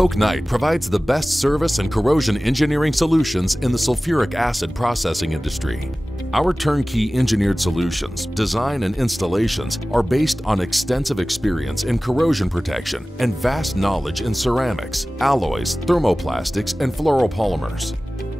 Koch Knight provides the best service and corrosion engineering solutions in the sulfuric acid processing industry. Our turnkey engineered solutions, design and installations are based on extensive experience in corrosion protection and vast knowledge in ceramics, alloys, thermoplastics, and fluoropolymers.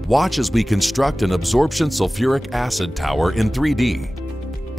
Watch as we construct an absorption sulfuric acid tower in 3D.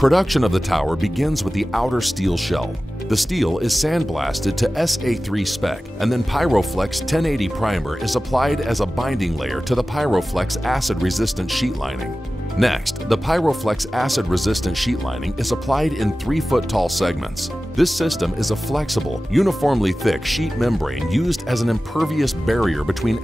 Production of the tower begins with the outer steel shell, the steel is sandblasted to SA3 spec and then Pyroflex 1080 primer is applied as a binding layer to the Pyroflex acid-resistant sheet lining. Next, the Pyroflex acid-resistant sheet lining is applied in 3-foot tall segments. This system is a flexible, uniformly thick sheet membrane used as an impervious barrier between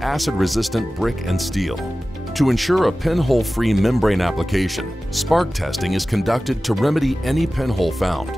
acid-resistant brick and steel. To ensure a pinhole-free membrane application, spark testing is conducted to remedy any pinhole found.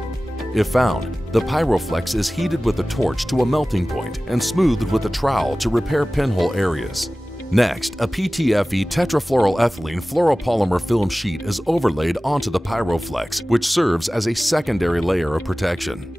If found, the Pyroflex is heated with a torch to a melting point and smoothed with a trowel to repair pinhole areas. Next, a PTFE tetrafluoroethylene fluoropolymer film sheet is overlaid onto the Pyroflex, which serves as a secondary layer of protection.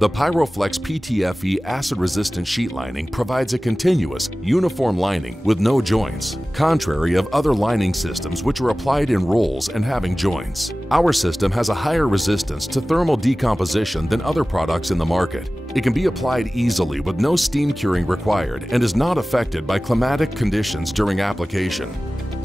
The Pyroflex PTFE acid-resistant sheet lining provides a continuous, uniform lining with no joints, contrary of other lining systems which are applied in rolls and having joints. Our system has a higher resistance to thermal decomposition than other products in the market. It can be applied easily with no steam curing required and is not affected by climatic conditions during application.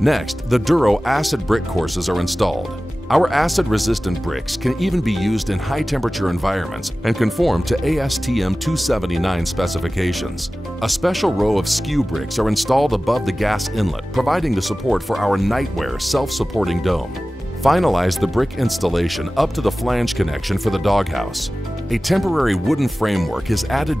Next, the Duro acid brick courses are installed. Our acid-resistant bricks can even be used in high-temperature environments and conform to ASTM 279 specifications. A special row of skew bricks are installed above the gas inlet, providing the support for our Nightwear self-supporting dome. Finalize the brick installation up to the flange connection for the doghouse. A temporary wooden framework is added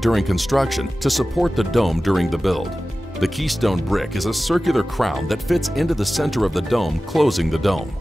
during construction to support the dome during the build. The keystone brick is a circular crown that fits into the center of the dome, closing the dome.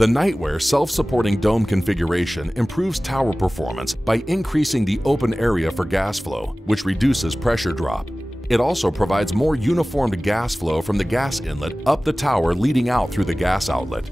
The Nightwear self-supporting dome configuration improves tower performance by increasing the open area for gas flow, which reduces pressure drop. It also provides more uniformed gas flow from the gas inlet up the tower leading out through the gas outlet.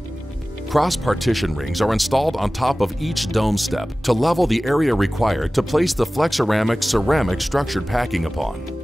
Cross partition rings are installed on top of each dome step to level the area required to place the Flexeramic ceramic structured packing upon.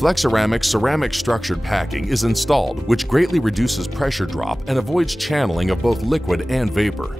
Flexeramic ceramic structured packing is installed which greatly reduces pressure drop and avoids channeling of both liquid and vapor.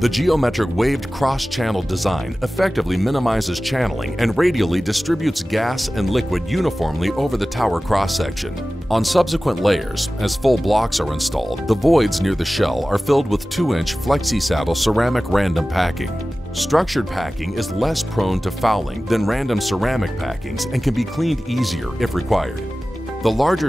The geometric waved cross-channel design effectively minimizes channeling and radially distributes gas and liquid uniformly over the tower cross-section. On subsequent layers, as full blocks are installed, the voids near the shell are filled with 2-inch flexi-saddle ceramic random packing. Structured packing is less prone to fouling than random ceramic packings and can be cleaned easier if required. The larger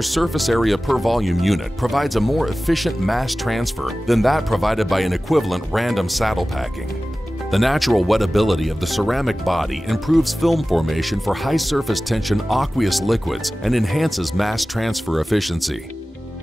surface area per volume unit provides a more efficient mass transfer than that provided by an equivalent random saddle packing. The natural wettability of the ceramic body improves film formation for high surface tension aqueous liquids and enhances mass transfer efficiency.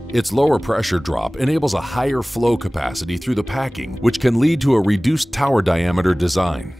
Its lower pressure drop enables a higher flow capacity through the packing, which can lead to a reduced tower diameter design.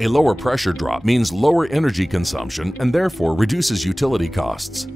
A lower pressure drop means lower energy consumption and therefore reduces utility costs.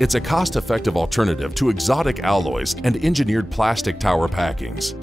It's a cost-effective alternative to exotic alloys and engineered plastic tower packings.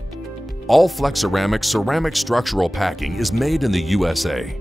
All Flexeramic ceramic structural packing is made in the USA.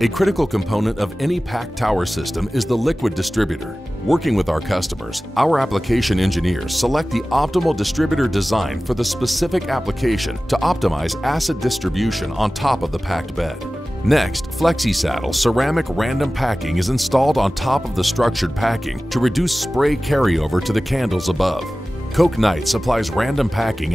A critical component of any packed tower system is the liquid distributor. Working with our customers, our application engineers select the optimal distributor design for the specific application to optimize acid distribution on top of the packed bed. Next, FlexiSaddle ceramic random packing is installed on top of the structured packing to reduce spray carryover to the candles above. Koch Knight supplies random packing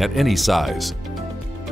at any size.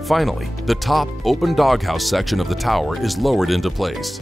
Finally, the top open doghouse section of the tower is lowered into place.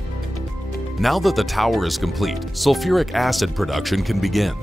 Now that the tower is complete, sulfuric acid production can begin.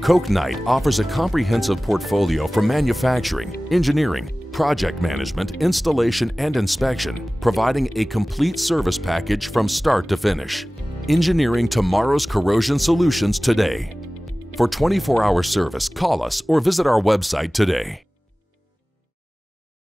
Koch Knight offers a comprehensive portfolio for manufacturing, engineering, project management, installation, and inspection, providing a complete service package from start to finish. Engineering tomorrow's corrosion solutions today. For 24-hour service, call us or visit our website today.